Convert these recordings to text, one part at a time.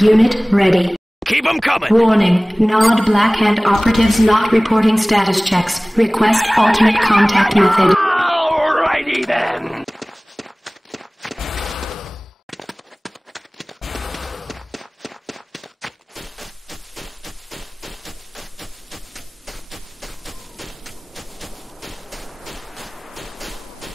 Unit ready. Keep 'em coming. Warning. Nod Blackhand operatives not reporting status checks. Request alternate contact method.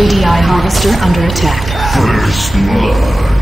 GDI harvester under attack. First blood.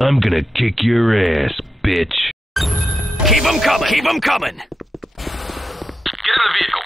I'm gonna kick your ass, bitch. Keep 'em coming. Keep 'em coming. Get in the vehicle.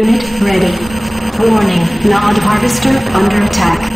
Unit ready. Warning. Nod harvester under attack.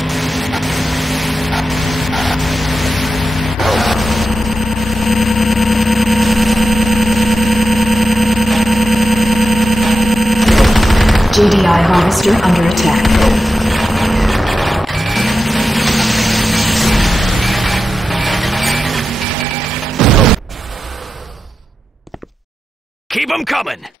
Keep 'em coming.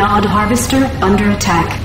Nod harvester under attack.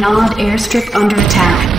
Nod airstrip under attack.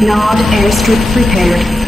Nod airstrip prepared.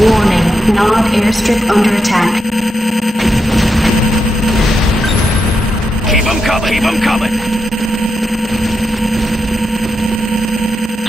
Warning, Nod airstrip under attack. Keep them coming. Keep them coming.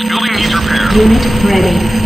Building needs repair. Unit ready.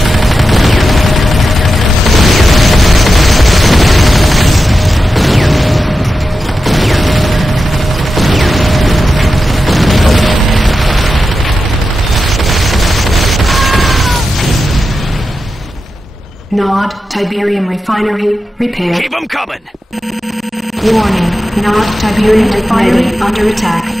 Tiberium refinery repaired. Keep them coming. Warning, Nod Tiberium refinery under attack.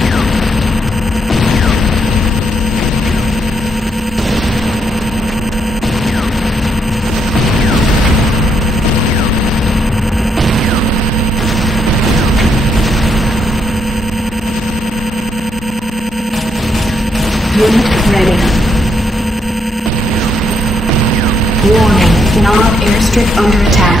Under attack.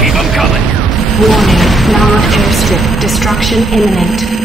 Keep them coming. Warning, Nod airstrip destruction imminent.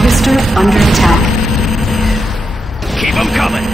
Harvester under attack. Keep them coming.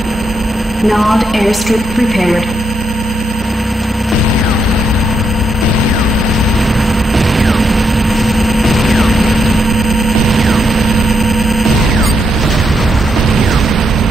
Nod airstrip prepared.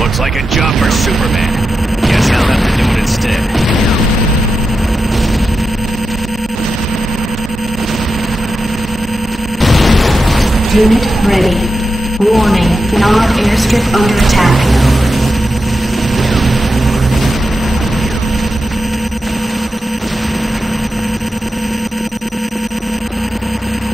Looks like a job for Superman. Guess I'll have to do it instead. Unit ready. Warning, Nod airstrip under attack.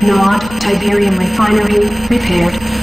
Nod Tiberium refinery repaired.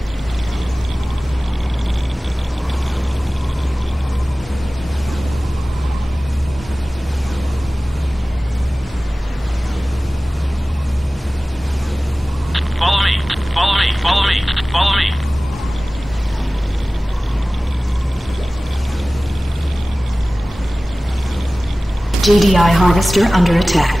Harvester under attack.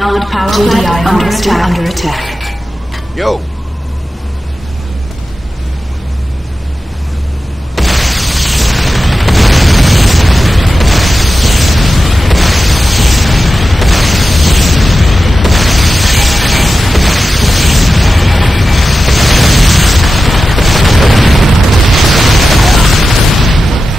Nod power GDI under attack. Under attack.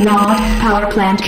Nod power plant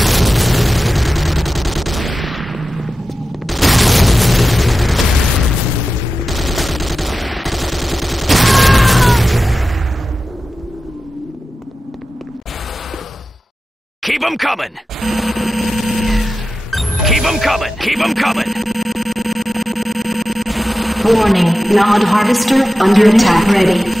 harvester under attack. Ready.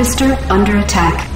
Harvester under attack.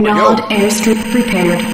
Nod airstrip prepared.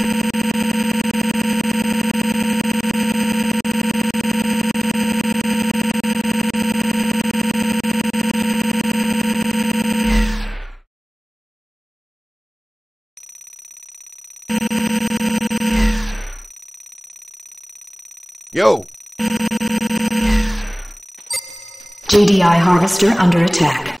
GDI harvester under attack.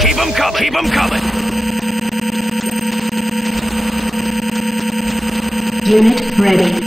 Keep 'em coming! Keep 'em coming! Unit ready.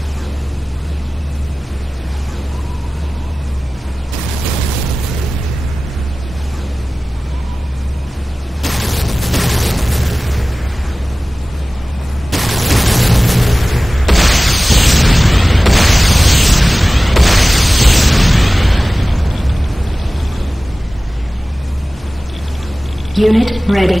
ready.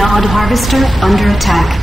Nod Harvester under attack.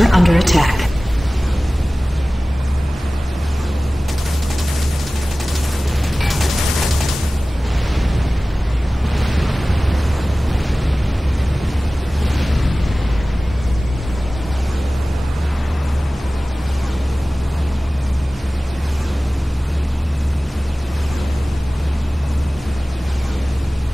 Under attack.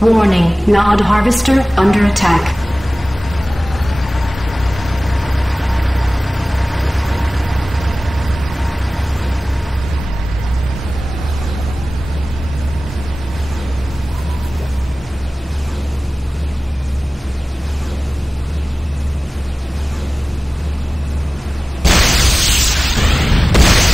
Warning, Nod Harvester under attack.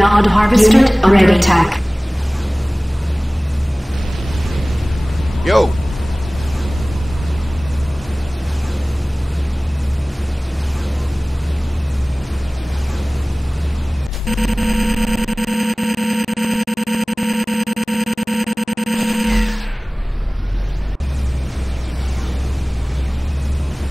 Nod harvested. Unit under attack.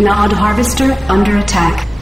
Nod Harvester under attack.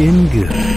Looking good.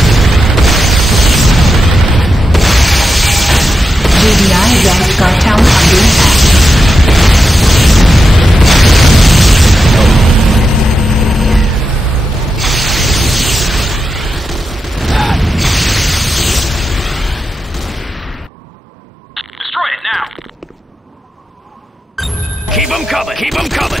Keep 'em coming! Keep 'em coming!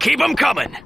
Keep 'em coming!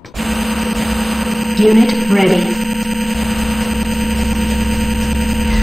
Unit ready.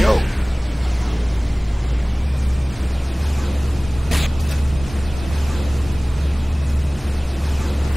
yo,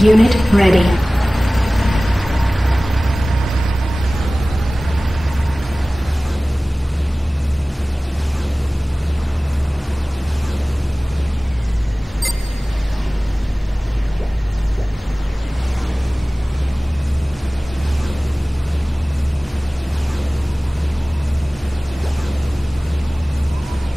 Unit ready.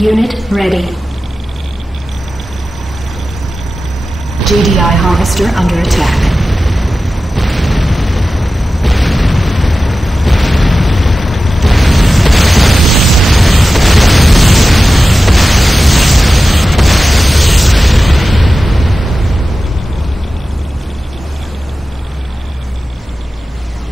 Unit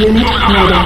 Unit ready.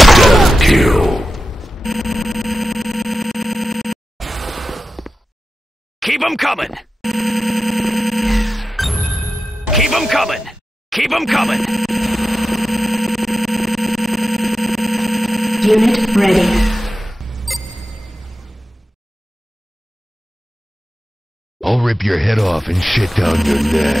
kick down your neck.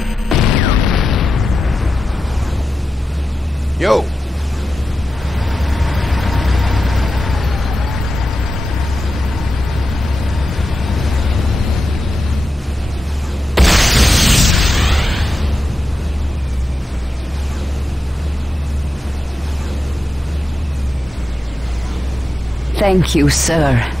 Thank you, sir.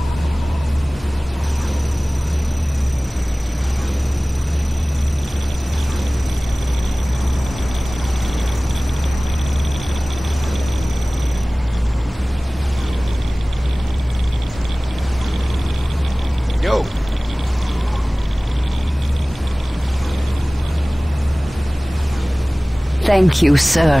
Thank you, sir.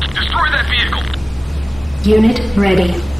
Destroy that vehicle! Unit ready.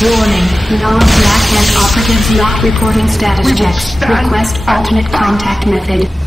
Warning. Non-Black Hand operatives not reporting status checks. Request alternate contact method.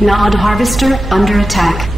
Nod harvester under attack.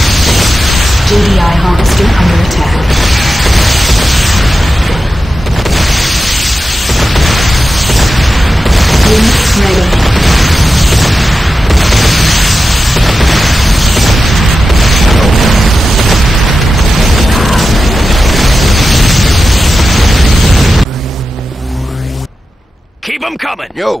Yo.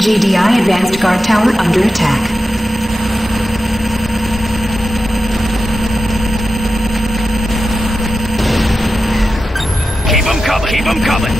GDI advanced guard tower under attack. Keep them coming. Keep them coming.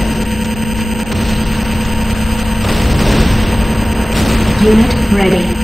Unit ready.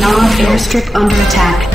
Nod airstrip under attack.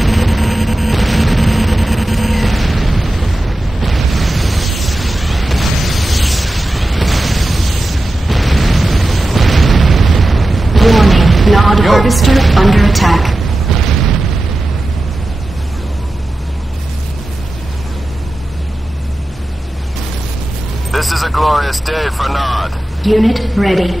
Unit ready.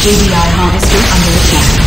GDI harvesting under attack.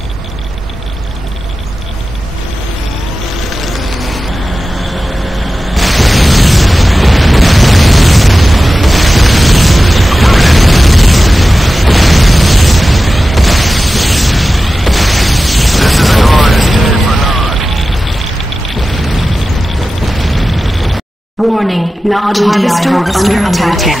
Nod Harvester under attack.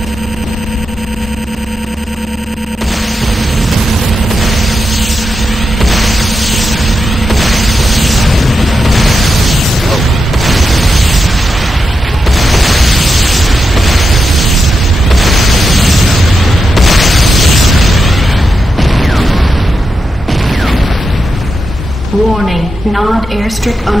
District on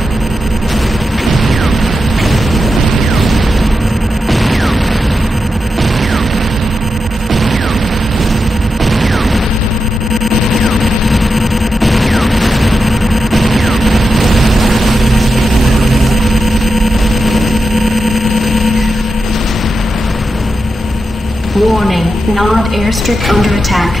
Nod airstrip under attack.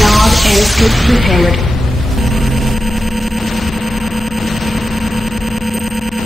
Nod airstrip prepared.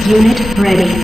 Unit ready.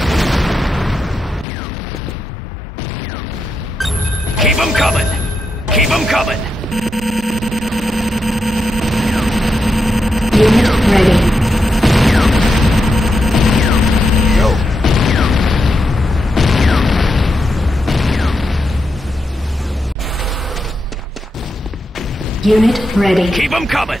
Ready. Keep them coming!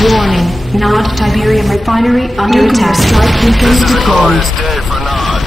Warning, Nod Tiberium Refinery under attack. Strike This beacons is deployed. for Nod.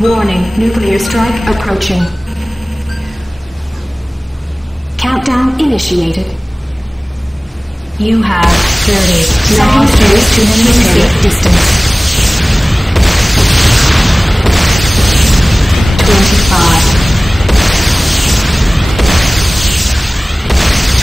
Warning, nuclear strike approaching. Countdown initiated. You have 30 seconds to escape distance.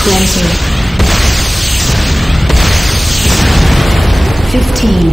20 15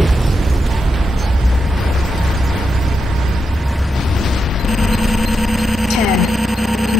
10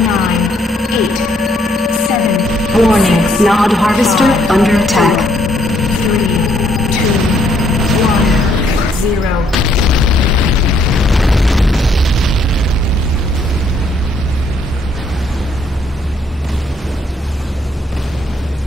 9 8 7 Warning, Nod Harvester under attack.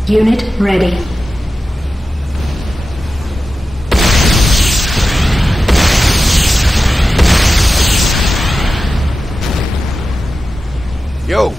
Unit ready. Yo.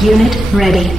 Unit ready.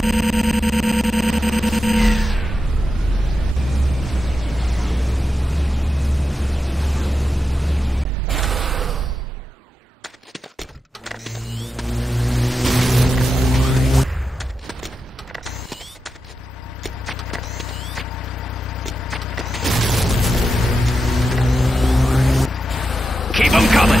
Keep them coming!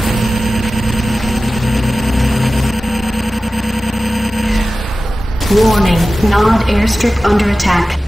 Warning, Nod airstrip under attack.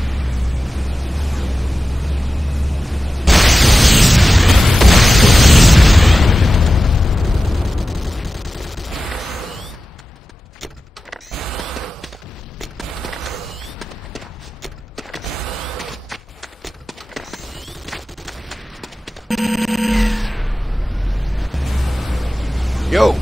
Yo.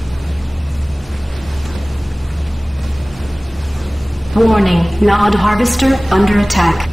Warning, Nod harvester under attack.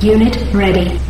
Unit ready.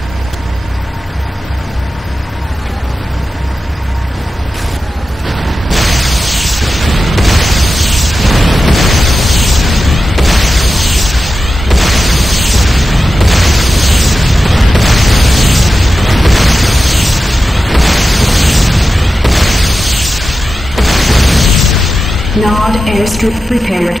Nod airstrip prepared.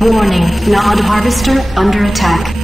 Warning, Nod harvester under attack.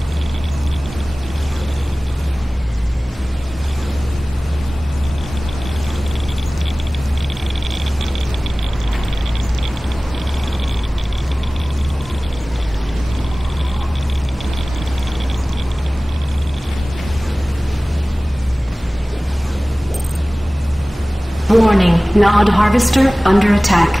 Nod Harvester under attack.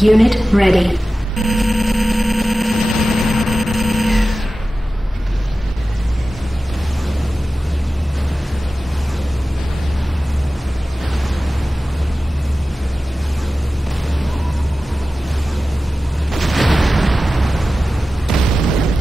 Unit ready.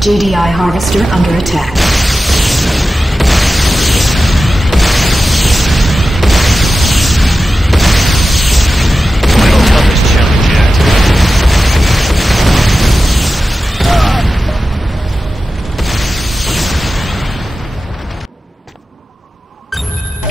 GDI harvester under attack.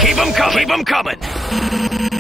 Keep 'em coming! Keep 'em coming!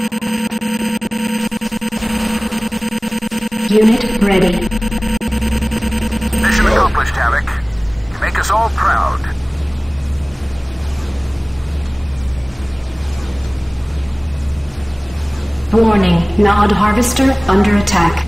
Warning, Nod Harvester under attack.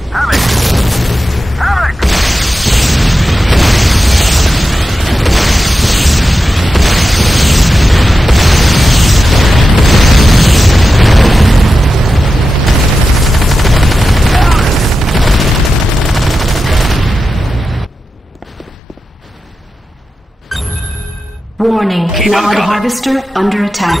Keep 'em Nod coming. Harvester under attack.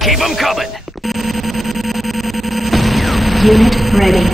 Keep them coming! Unit ready.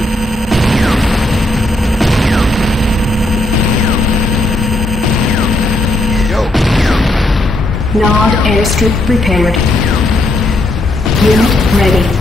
Yo, Nod airstrip prepared. Unit ready.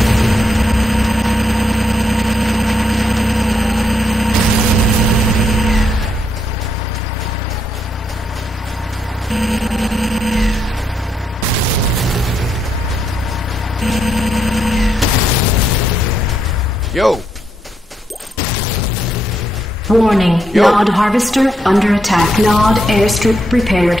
Warning, Yo. Nod Harvester under attack. Nod airstrip prepared.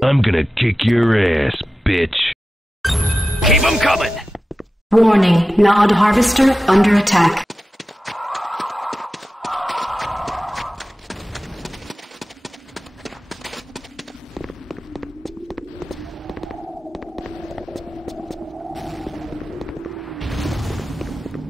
I'm gonna kick your ass, Warning, Nod Harvester under attack.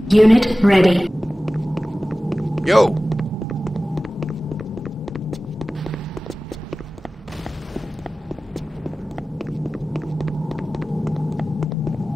Unit ready. yo,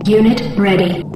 Unit ready.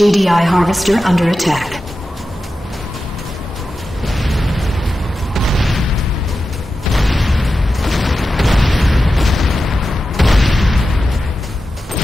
GDI harvester under attack.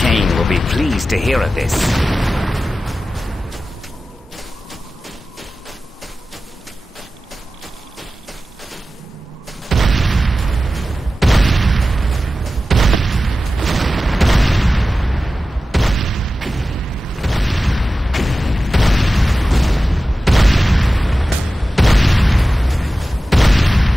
Kane will be pleased. to hear of this.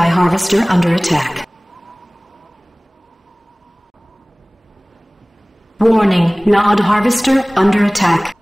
GDI harvester under attack. Warning, Nod harvester under attack.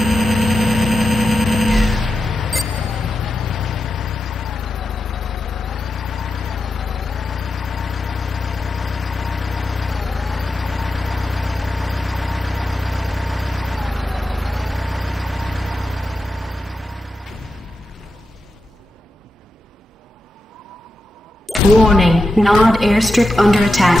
Warning, Nod airstrip under attack.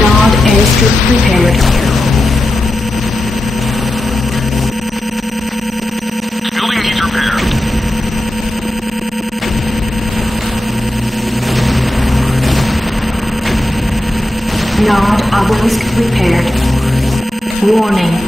Nod airstrip prepared.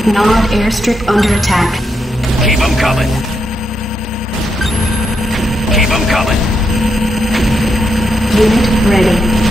Nod airstrip under attack. Keep them coming! Keep them coming! Unit ready.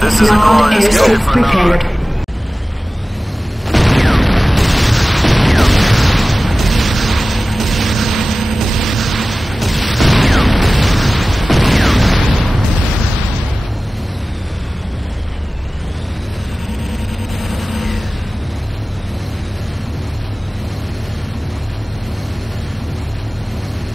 This is a Nod glorious day airstrip for Nod. prepared.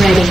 Ready.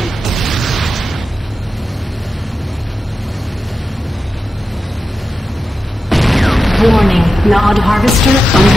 Warning, Nod harvester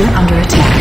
under attack.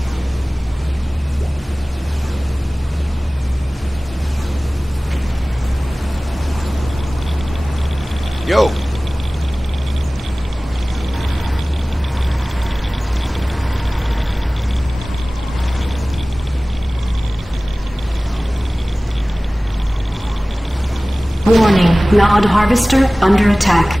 Nod Harvester under attack.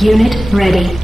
Unit ready.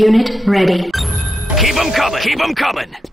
Unit ready. Keep 'em coming! Keep 'em coming!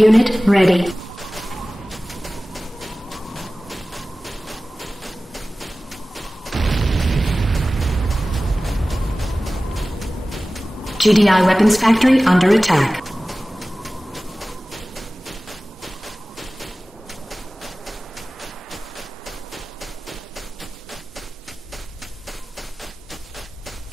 Unit ready. GDI weapons factory under attack.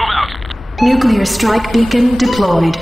Move out. Nuclear strike beacon deployed.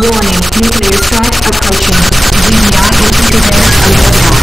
Warning, nuclear strike approaching. GDI infantry barracks under attack.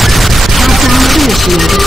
Countdown initiated.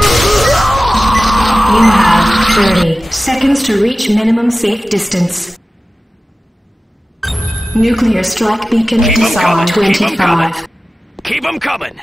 You have 30 seconds to reach minimum safe distance. Nuclear strike beacon Keep disarmed coming, keep 'em 25. Keep 'em coming!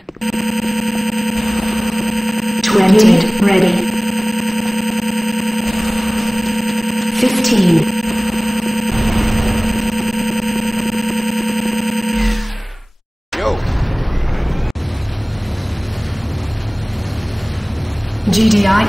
20 ready.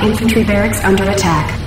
Infantry barracks under attack.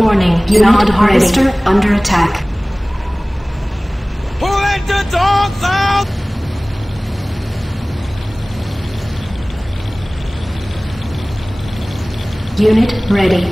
Warning, unit harvester under attack. Who let the dogs out? Unit ready.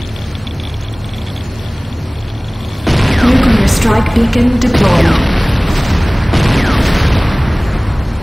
Nuclear strike beacon deployed.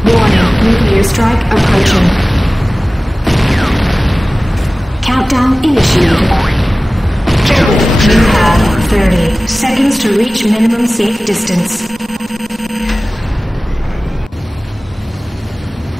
Warning, nuclear strike approaching. Countdown initiated. You have 30 seconds to reach minimum safe distance.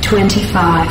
25.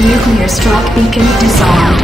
Nuclear strike beacon disarmed.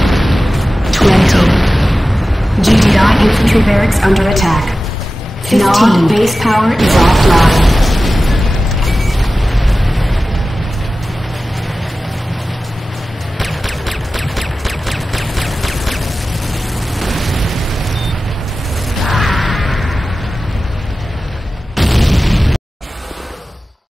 20. GDI infantry barracks under attack. 15. base power is offline.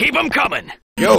Keep 'em coming! Yo,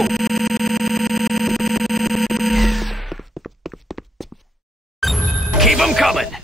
Keep 'em coming!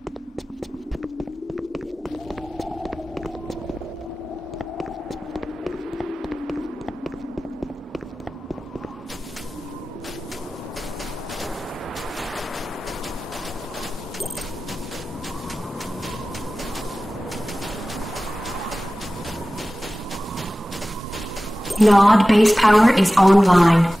Nod base power is online.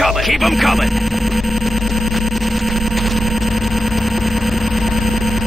Coming. Keep them coming.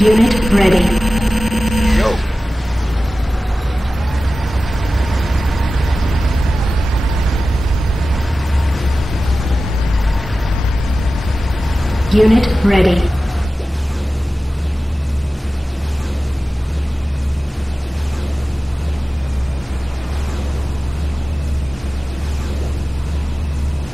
Unit ready. Yo. Unit ready.